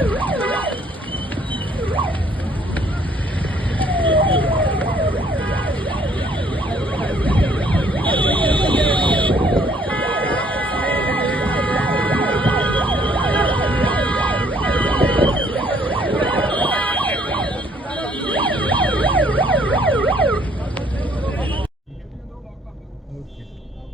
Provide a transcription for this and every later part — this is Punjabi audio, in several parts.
Woo!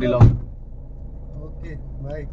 ਗੱਡੀ ਲਾਓ। ਓਕੇ ਬਾਈ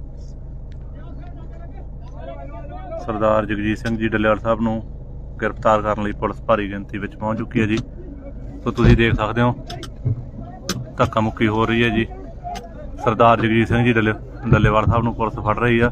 ਸਰਦਾਰ ਜਗਜੀਤ ਸਿੰਘ ਜੀ ਡੱਲੇਵਾਲ ਸਾਹਿਬ ਨੂੰ ਗ੍ਰਿਫਤਾਰ ਕਰਨ ਲਈ ਪੁਲਿਸ ਭਾਰੀ ਗਿਣਤੀ ਵਿੱਚ ਪਹੁੰਚ ਚੁੱਕੀ ਹੈ ਜੀ। ਸੋ ਤੁਸੀਂ ਦੇਖ ਸਕਦੇ ਹੋ ਧੱਕਾ ਮੁੱਕੀ ਹੋ ਰਹੀ ਹੈ ਜੀ। ਸਰਦਾਰ ਜਗਜੀਤ ਸਿੰਘ ਜੀ ਡੱਲੇਵਾਲ ਸਾਹਿਬ ਨੂੰ ਪੁਲਿਸ ਫੜ ਰਹੀ ਆ।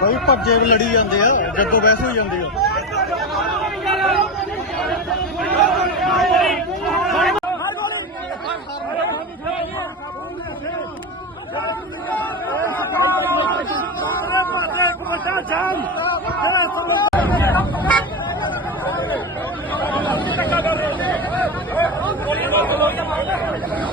ਭਾਈ ਭੱਜੇ ਵੀ ਲੜੀ ਜਾਂਦੇ ਆ ਜੱਗੋ ਬਹਿਸ ਹੋਈ ਜਾਂਦੀ ਆ।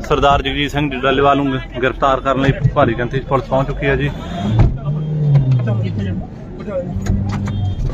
ਸਰਦਾਰ ਜਗਜੀਤ ਸਿੰਘ ਜੀ ਡੱਲੇਵਾਲ ਨੂੰ ਗ੍ਰਿਫਤਾਰ ਕਰਨ ਲਈ ਭਾਰੀ ਗਿਣਤੀ 'ਚ ਪੁਲਿਸ ਪਹੁੰਚ ਚੁੱਕੀ ਹੈ ਜੀ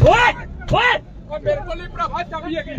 ਓਏ ਓਏ ਓ ਮੇਰੇ ਕੋਲ ਨਹੀਂ ਭਰਾਵਾ ਚਾਬੀ ਹੈਗੀ।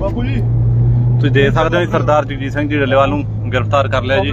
ਬਾਪੂ ਜੀ। ਤੁਸੀਂ ਦੇਖ ਸਕਦੇ ਹੋ ਜੀ ਸਰਦਾਰ ਜਗਜੀਤ ਸਿੰਘ ਜੀ ਡੱਲੇਵਾਲ ਨੂੰ ਗ੍ਰਿਫਤਾਰ ਕਰ ਲਿਆ ਜੀ।